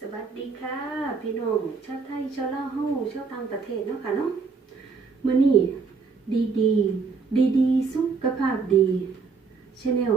สวัสดีค่ะ พี่น้องชาวไทยชาวลาวเฮาชาวต่างประเทศเนาะค่ะเนาะมื้อนี้ดีดีดีดีสุขภาพดีชาแนล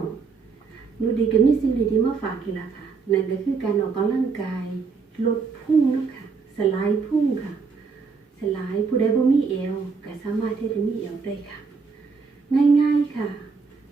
หนูดีก็มีสิ่งดีๆมาฝากอีกและค่ะ นั่นก็คือการออกกำลังกายลดพุ่งเนาะค่ะ สลายพุ่งค่ะ สลายผู้ใดบ่มีเอวก็สามารถที่จะมีเอวได้ค่ะ ง่ายๆค่ะ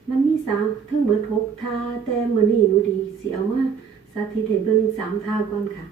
มันมีสามทั้งเบิดหกท่าแต่มื้อนี้หนูดีสิเอามา สาธิตให้เบิ่งสามท่าก่อนค่ะ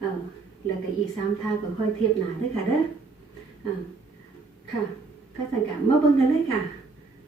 เออแล้วก็อีกสามท่าก็ค่อยเทียบหน้าเด้วยค่ะเด้ออ่าค่ะข้าสังกะมาเบิ่งกันเลยค่ะ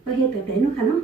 ว่าเฮ็ดแบบไหนเนาะค่ะเนาะ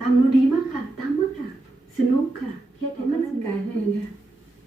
ตามหนูดีมากค่ะ ตามมากค่ะ สนุกค่ะเฮ็ดให้มันร่างกายให้ค่ะ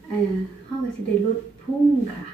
เอ่อเฮาก็สิได้ลดพุงค่ะ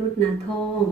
ลดหน้าท้อง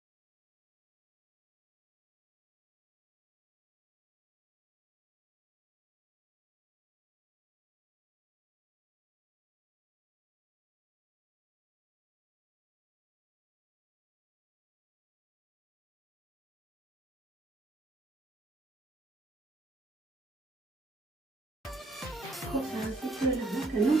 ครบแล้วที่ช่วยเราแล้วกันเนาะ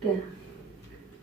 เดี๋ยว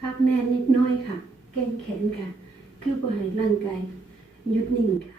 พักแน่นนิดน้อยค่ะ แก้งแขนค่ะ คือบ่ให้ร่างกายหยุดนิ่งค่ะ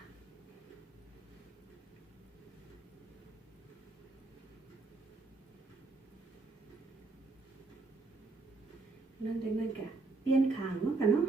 หลังจากนั้นก็เปลี่ยนขางเนาะกันเนาะ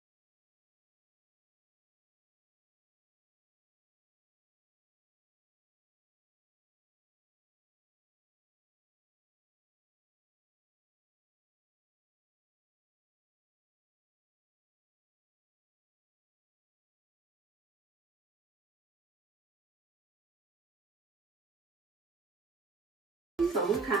องค่ะ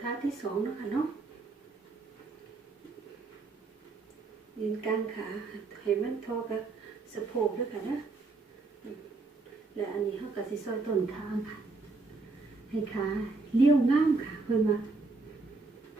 ท่าที่สองนะคะเนาะยืนกลางขาให้มันเทอกับสะโพกด้วยค่ะนะและอันนี้เขาก็สิซอยต้นขาค่ะ ให้ขาเลี้ยวง่ามค่ะเพื่อนว่า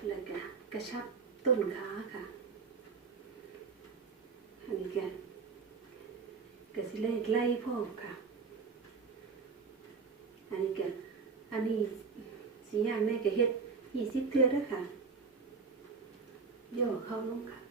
แล้วก็กระชับต้นขาค่ะอันนี้ก็ก็สิไล่ไล่พ่อค่ะ อันนี้ก็อันนี้ สีย่างแม่ก็เฮ็ดยี่สิบเทือเด้อค่ะย่อเข้าลงค่ะ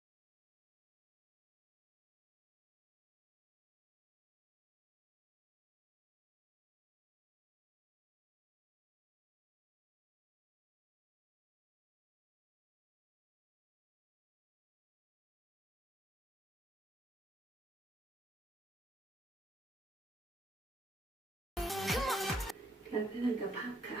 แล้วก็นั่นกับพักค่ะ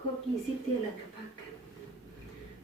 ครบยี่สิบเดือนแล้วก็พักค่ะ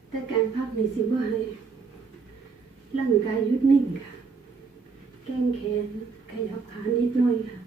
แต่การพักในสิบว่าให้ร่างกายหยุดนิ่งค่ะแก้งแขนขยับขานิดหน่อยค่ะ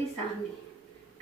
ที่สามนี่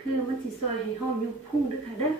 คือมันสิซอยให้ห้องยุบพุ่งด้วยค่ะเด้อ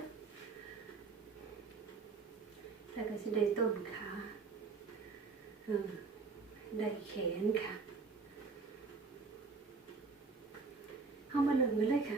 แล้วก็สิได้ต้นขาเออได้แขนค่ะเข้ามาเริ่มกันเลยค่ะ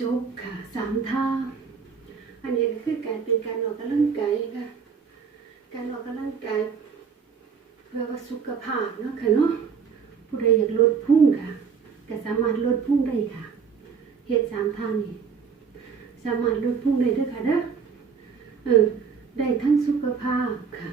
จุกค่ะสามท่า อันนี้ก็คือการเป็นการออกกำลังกายค่ะ การออกกำลังกายเพื่อว่าสุขภาพเนาะค่ะเนาะผู้ใดอยากลดพุ่งค่ะก็สามารถลดพุ่งได้ค่ะเฮ็ดสามทางนี่สามารถลดพุ่งได้ด้วยค่ะเด้อเออได้ทั้งสุขภาพค่ะ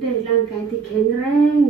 ได้ร่างกายที่แข็งแรง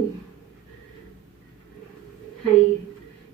ให้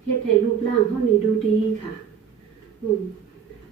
เฮ็ดให้รูปร่างเฮานี่ดูดีค่ะ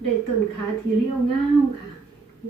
ได้ต้นขาที่เรียวง่าวค่ะ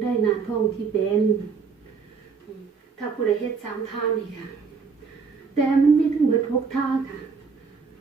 ได้หน้าท้องที่เบนถ้าผู้ใดเฮ็ดสามท่านี่ค่ะ แต่มันมีถึงเบิดหกท่าค่ะ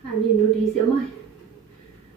อันนี้หนูดีเสียไหม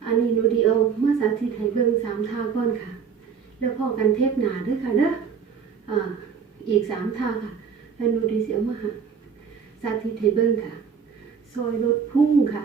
อันนี้หนูดีเอามาสาธิตให้เบิ่งสามท่าก่อนค่ะ แล้วพอกันเทปหนาด้วยค่ะเด้ออ่าอีกสามท่าค่ะแล้วหนูดีเสียมาหาสาธิตให้เบิ่งค่ะซอยลดพุ่งค่ะ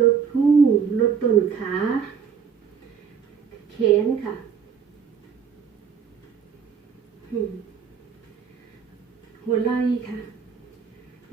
ลดพุ่งลดต้นขา แขนค่ะหัวไหล่ค่ะ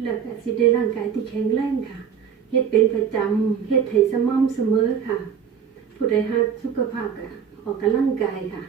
แล้วก็สิได้ร่างกายที่แข็งแรงค่ะเฮ็ดเป็นประจำเฮ็ดให้สม่ำเสมอค่ะ ผู้ใดฮักสุขภาพค่ะ ออกกำลังกายค่ะ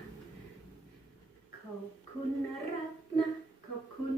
ขอบคุณนะรักนะ ขอบคุณ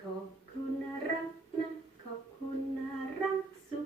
ขอบคุณนะรักนะ ขอบคุณนะรักสุ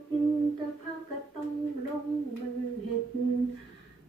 ขภาพก็ต้องลงมือเฮ็ด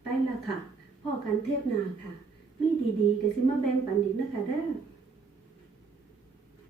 ไปละค่ะพ่อกันเทพนาค่ะ มี ดีๆก็สิมาแบ่งปันอีกนะคะเด้อ